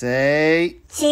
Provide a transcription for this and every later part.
Say. Cheese.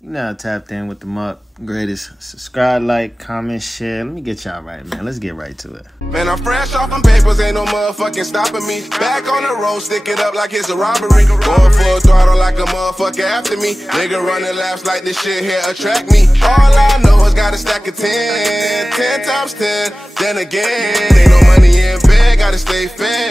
You know, I tapped in with the muck. Greatest. Subscribe, like, comment, share. Let me get y'all right, man. Let's get right to it. Man, I'm fresh off them papers, ain't no motherfucking stopping me. Back on the road, stick it up like it's a robbery. Going full throttle like a motherfucker after me. Nigga running laps like this shit here attract me. All I know is got a stack of 10, 10 times 10. Then again, ain't no money in bed, gotta stay fed.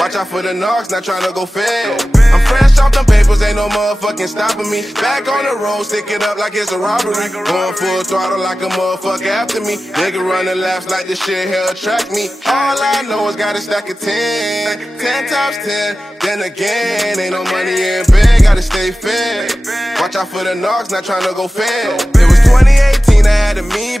Watch out for the knocks, not trying to go fed. I'm fresh off them papers, ain't no motherfucking stopping me. Back on the road, stick it up like it's a robbery. Going full throttle like a motherfucker after me. Nigga running laps like this shit here attract me. All I know is got a stack of 10, 10 times 10. Then again, ain't no money in bed, gotta stay fed. Watch out for the knocks, not trying to go fed. It was 2018, I had a mean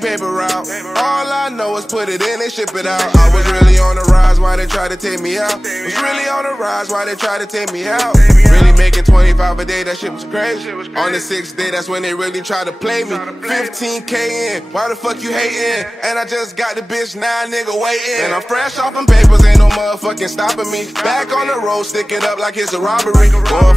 paper route. All I know is put it in and ship it out. I was really on the rise, why they try to take me out? Was really on the rise, why they try to take me out? Really making 25 a day, that shit was crazy. On the sixth day, that's when they really tried to play me. 15k in, why the fuck you hating? And I just got the bitch, now nigga waiting. And I'm fresh off them papers, ain't no motherfucking stopping me. Back on the road, stick it up like it's a robbery. Going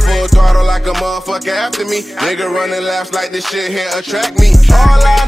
full throttle like a motherfucker after me. Nigga running laps like this shit here attract me. All I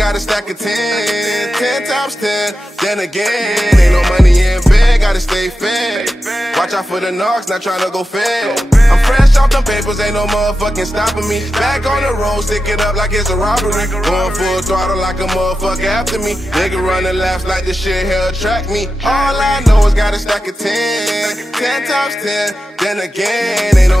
got a stack of 10, 10 times 10. Then again, ain't no money in bed, gotta stay fed. Watch out for the knocks, not trying to go fed. I'm fresh off them papers, ain't no motherfucking stopping me. Back on the road, stick it up like it's a robbery. Going full throttle like a motherfucker after me. Nigga running laps like this shit here attract me. All I know is got a stack of 10, 10 times 10. Then again, ain't no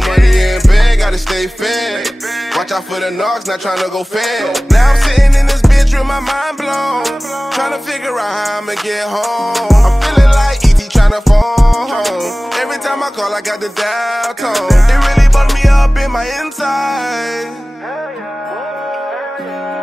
money in bed, gotta stay fed. Watch out for the knocks, not trying to go fed. Now I'm sitting in this bitch with my mind blown. Trying to figure out how I'ma get home. I'm feeling like E.T. trying to phone home. Every time I call, I got the dial tone. It really bugged me up in my inside.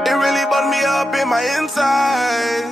It really bugged me up in my inside.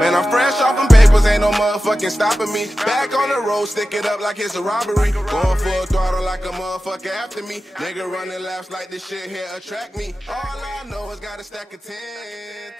Man, I'm fresh off papers, ain't no motherfucking stopping me. Back on the road, stick it up like it's a robbery. Going full throttle like a motherfucker after me. Nigga running laps like this shit here attract me. All I know is got a stack of 10,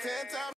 10 times.